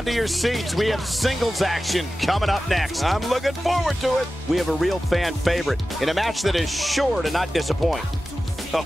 onto your seats. We have singles action coming up next. I'm looking forward to it. We have a real fan favorite in a match that is sure to not disappoint.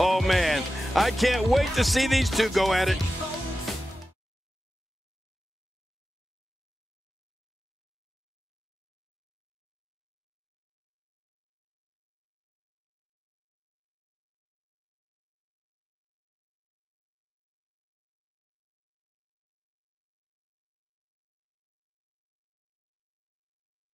Oh, man. I can't wait to see these two go at it.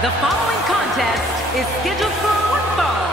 The following contest is scheduled for one fall,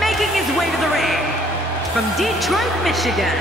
making his way to the ring. From Detroit, Michigan,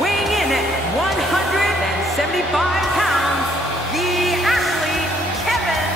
weighing in at 175 pounds, the athlete, Kevin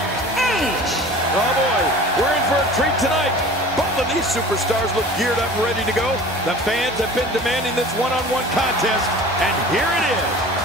H. Oh, boy. We're in for a treat tonight. Both of these superstars look geared up and ready to go. The fans have been demanding this one-on-one -on -one contest, and here it is.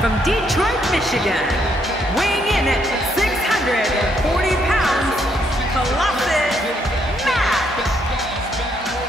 From Detroit, Michigan, weighing in at 640 pounds, Colossus Matt.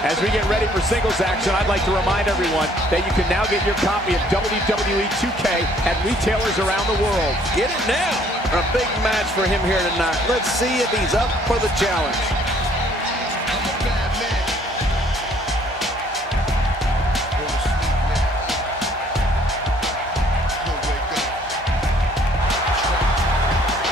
As we get ready for singles action, I'd like to remind everyone that you can now get your copy of WWE 2K at retailers around the world. Get it now. A big match for him here tonight. Let's see if he's up for the challenge.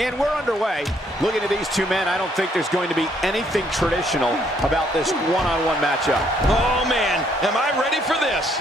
And we're underway. Looking at these two men, I don't think there's going to be anything traditional about this one-on-one matchup. Oh, man. Am I ready for this?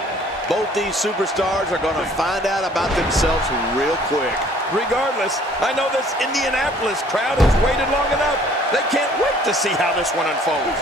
Both these superstars are going to find out about themselves real quick. Regardless, I know this Indianapolis crowd has waited long enough. They can't wait to see how this one unfolds.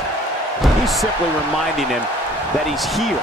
He's simply reminding him that he's here.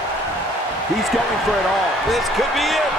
He's going for it all. This could be it.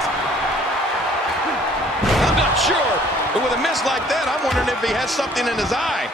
I'm not sure, but with a miss like that, I'm wondering if he has something in his eye.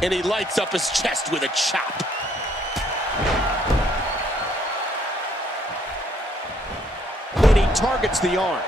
And he lights up his chest with a chop. And he targets the arm.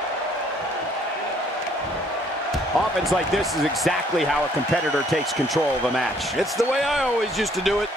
Offense like this is exactly how a competitor takes control of a match. It's the way I always used to do it.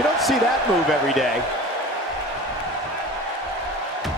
You don't see that move every day.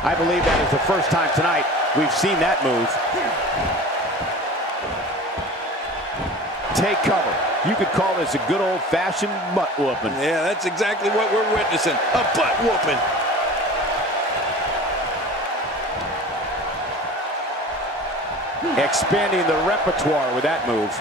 I believe that is the first time tonight we've seen that move. Take cover. You could call this a good old-fashioned butt whooping. Yeah, that's exactly what we're witnessing. A butt whooping. Expanding the repertoire with that move.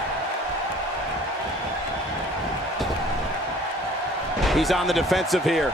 He's on the defensive here.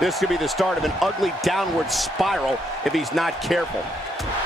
This could be the start of an ugly downward spiral if he's not careful.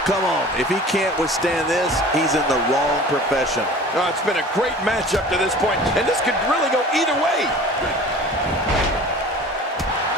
Come on, if he can't withstand this, he's in the wrong profession. Oh, it's been a great match up to this point, and this could really go either way.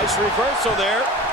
Nice reversal there.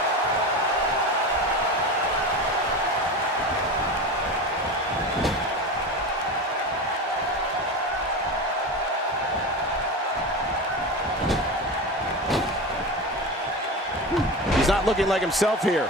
Not looking like himself here,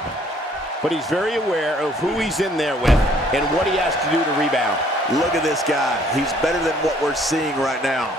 but he's very aware of who he's in there with and what he has to do to rebound. Look at this guy. He's better than what we're seeing right now.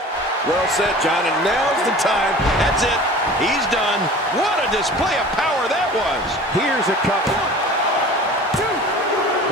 Well said, John, and now's the time. That's it. He's done. What a display of power that was. Here's a couple.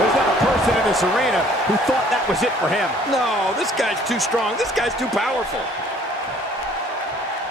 There's not a person in this arena who thought that was it for him. No, this guy's too strong. This guy's too powerful.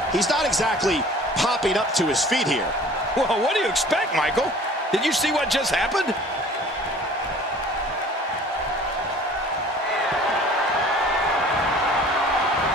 He's not exactly popping up to his feet here. Well, what do you expect, Michael? Did you see what just happened?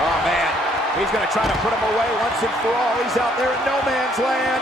Oh, man. He's going to try to put him away once and for all. He's out there in no man's land.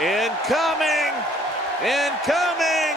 Incoming! Incoming!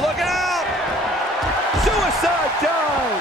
Look out! Suicide dive!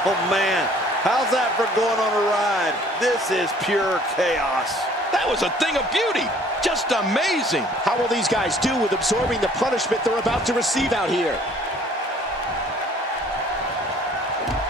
Oh, man. How's that for going on a ride? This is pure chaos. That was a thing of beauty. Just amazing. How will these guys do with absorbing the punishment they're about to receive out here?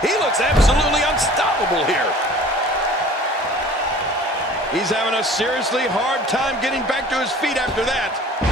He looks absolutely unstoppable here. He's having a seriously hard time getting back to his feet after that.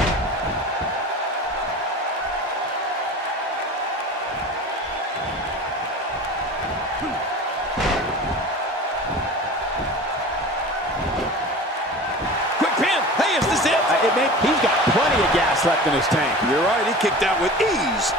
Gas left in his tank. You're right. He kicked out with ease.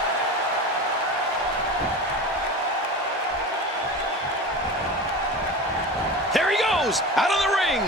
There he goes. Out of the ring.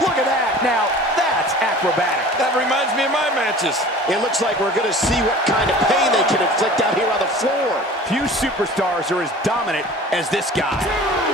Look at that. Now, that's acrobatic. That reminds me of my matches. It looks like we're going to see what kind of pain they can inflict out here on the floor. Few superstars are as dominant as this guy.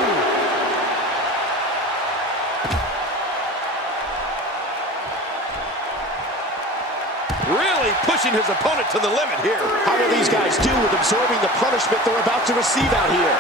Pushing his opponent to the limit here. How will these guys do with absorbing the punishment they're about to receive out here?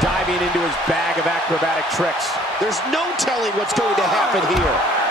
Diving into his bag of acrobatic tricks. There's no telling what's going to happen here.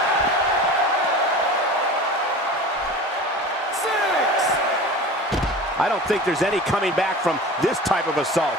I don't think there's any coming back from this type of assault.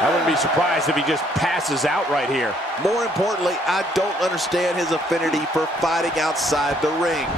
I wouldn't be surprised if he just passes out right here. More importantly, I don't understand his affinity for fighting outside the ring.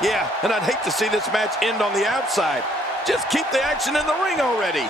Yeah, and I'd hate to see this match end on the outside. Just keep the action in the ring already.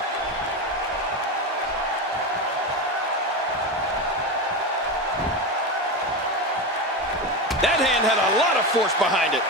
That hand had a lot of force behind it.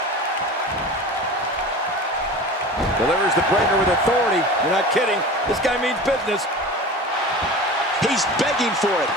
Delivers the breaker with authority. You're not kidding. This guy means business. He's begging for it.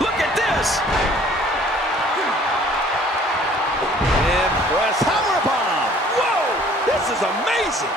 Look at this. Impressive. Powerbomb! Whoa! This is amazing.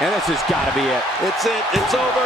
And this has got to be it. It's it. It's over.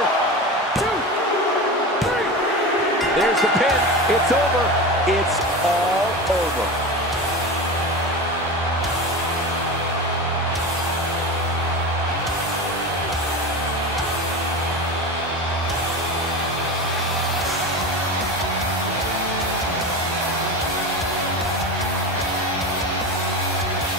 Two, three. There's the pin. It's over. It's all over.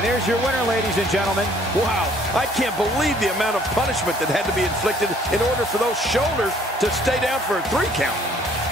And there's your winner, ladies and gentlemen. Wow, I can't believe the amount of punishment that had to be inflicted in order for those shoulders to stay down for a three count.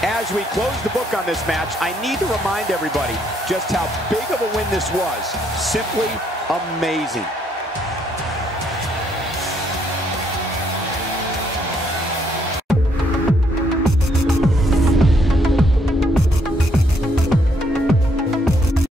As we close the book on this match, I need to remind everybody just how big of a win this was. Simply amazing.